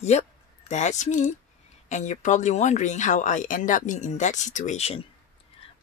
Yep, that's me. And you're probably wondering how I end up being in that situation.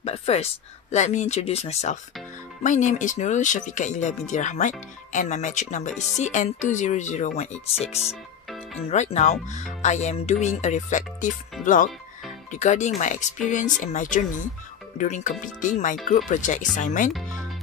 But first, let me introduce myself. My name is Nurul Syaffiqah Eliya binti Rahmat and my metric number is CN200186. And right now, I am doing a reflective vlog regarding my experience and my journey during completing my group project assignment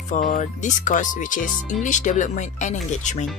for this course which is English Development and Engagement.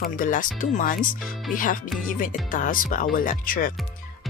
From the last two months, we have been given a task by our lecturer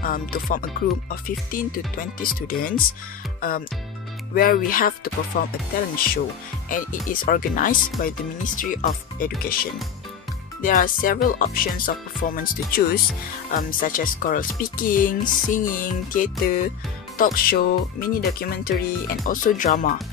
um, to form a group of 15 to 20 students um, where we have to perform a talent show and it is organized by the Ministry of Education. There are several options of performance to choose, um, such as choral speaking, singing, theatre, talk show, mini documentary, and also drama.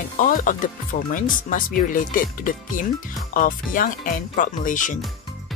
And all of the performance must be related to the theme of Young and Proud Malaysian.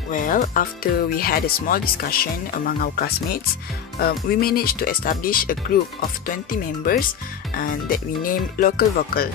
Well, after we had a small discussion among our classmates, um, we managed to establish a group of 20 members and that we named Local Vocal.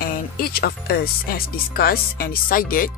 And each of us has discussed and decided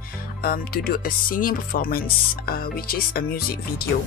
um, to do a singing performance, uh, which is a music video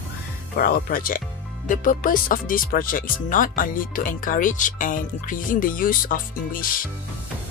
for our project. The purpose of this project is not only to encourage and increasing the use of English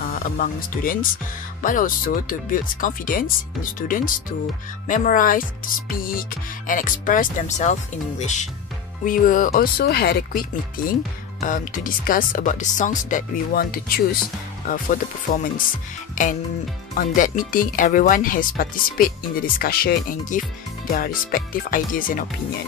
uh, among students, but also to build confidence in students to memorize, to speak, and express themselves in English. We will also had a quick meeting um, to discuss about the songs that we want to choose uh, for the performance. And on that meeting, everyone has participated in the discussion and give their respective ideas and opinion.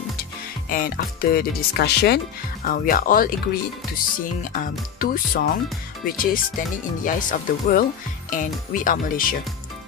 And after the discussion, uh, we are all agreed to sing um, two songs, which is "Standing in the Eyes of the World" and "We Are Malaysia."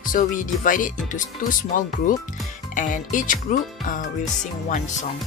So we divided into two small groups, and each group uh, will sing one song.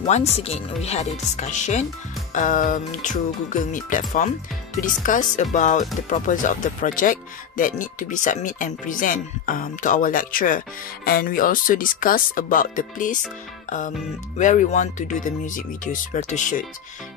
Once again, we had a discussion um, through Google Meet platform to discuss about the proposal of the project that need to be submit and present um, to our lecturer and we also discuss about the place um, where we want to do the music videos where to shoot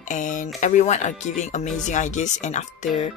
and everyone are giving amazing ideas and after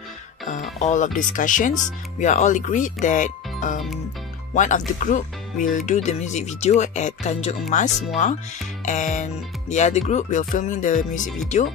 uh, all of discussions we are all agreed that um, one of the group will do the music video at Tanjung Emas Muar and the other group will filming the music video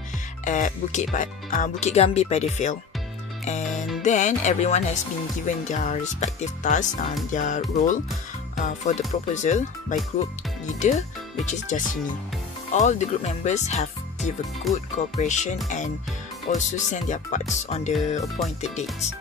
at Bukit uh, Bukit Gambir Paddyfield. And then everyone has been given their respective tasks and their role uh, for the proposal by group leader, which is Jasini. All the group members have give a good cooperation and also send their parts on the appointed dates.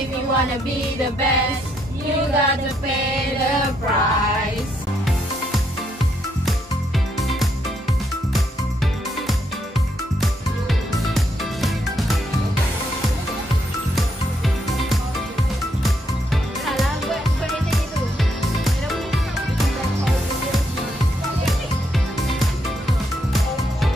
If you wanna be the best, you got to pay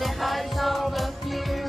and it hides all the fear.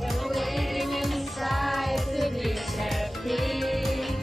We're waiting inside to be set free.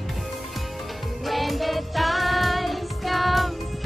When the time comes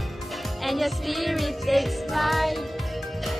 and your spirit takes flight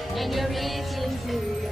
and you're reaching through.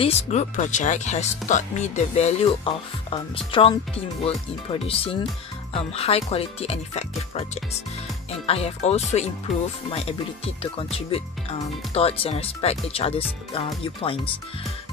This group project has taught me the value of um, strong teamwork in producing um, high quality and effective projects. And I have also improved my ability to contribute um, thoughts and respect each other's uh, viewpoints.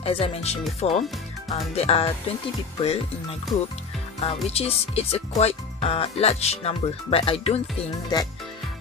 As I mentioned before, um, there are 20 people in my group, uh, which is it's a quite uh, large number, but I don't think that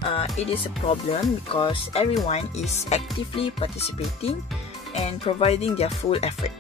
uh, it is a problem because everyone is actively participating and providing their full effort.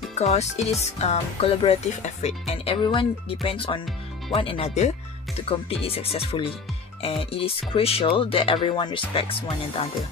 Because it is um, collaborative effort and everyone depends on one another to complete it successfully. And it is crucial that everyone respects one another.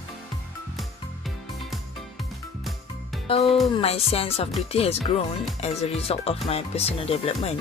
So my sense of duty has grown as a result of my personal development.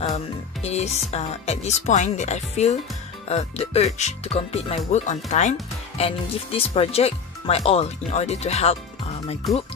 Um, it is uh, at this point that i feel uh, the urge to complete my work on time and give this project my all in order to help uh, my group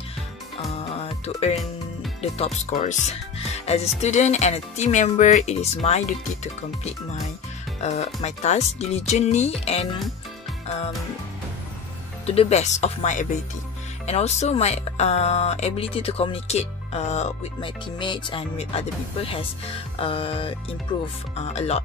uh, to earn the top scores. As a student and a team member, it is my duty to complete my uh, my task diligently and um, to the best of my ability, and also my uh, ability to communicate uh, with my teammates and with other people has uh, improved uh, a lot.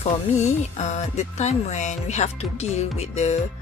For me, uh, the time when we have to deal with the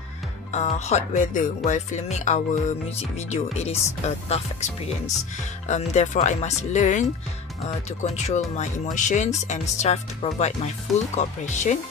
uh, hot weather while filming our music video, it is a tough experience. Um, therefore, I must learn uh, to control my emotions and strive to provide my full cooperation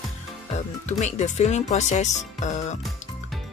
um, to make the filming process uh,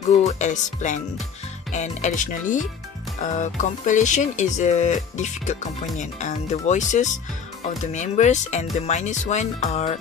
go as planned. And additionally, uh, compilation is a difficult component, and the voices of the members and the minus one are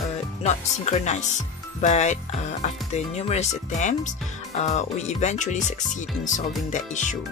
uh, not synchronized. But uh, after numerous attempts, uh, we eventually succeed in solving that issue.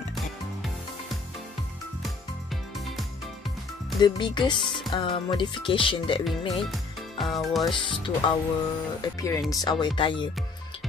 The biggest uh, modification that we made uh, was to our appearance, our attire.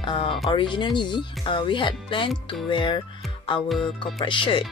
Uh, originally, uh, we had planned to wear our corporate shirt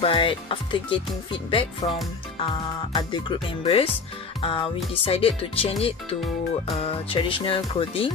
but after getting feedback from uh, other group members, uh, we decided to change it to uh, traditional clothing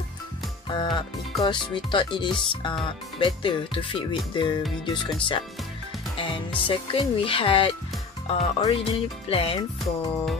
uh, because we thought it is uh, better to fit with the video's concept. And second, we had uh, originally planned for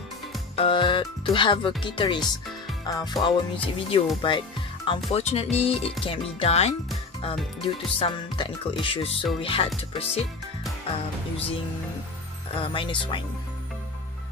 uh, to have a guitarist uh, for our music video, but unfortunately, it can't be done um, due to some technical issues, so we had to proceed um, using uh, minus one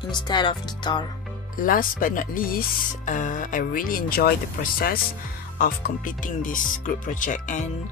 instead of guitar. Last but not least, uh, I really enjoyed the process of completing this group project, and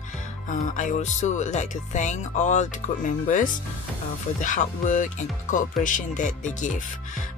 uh, I also would like to thank all the group members uh, for the hard work and cooperation that they gave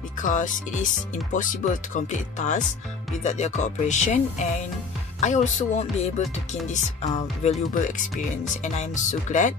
because it is impossible to complete tasks without their cooperation and I also won't be able to gain this uh, valuable experience and I am so glad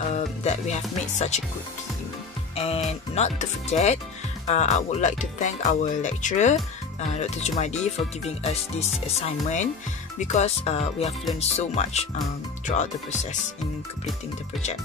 uh, that we have made such a good team and not to forget uh, I would like to thank our lecturer uh, Dr. Jumadi for giving us this assignment because uh, we have learned so much um, throughout the process in completing the project.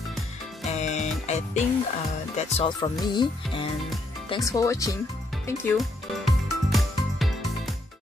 And I think uh, that's all from me. And thanks for watching. Thank you.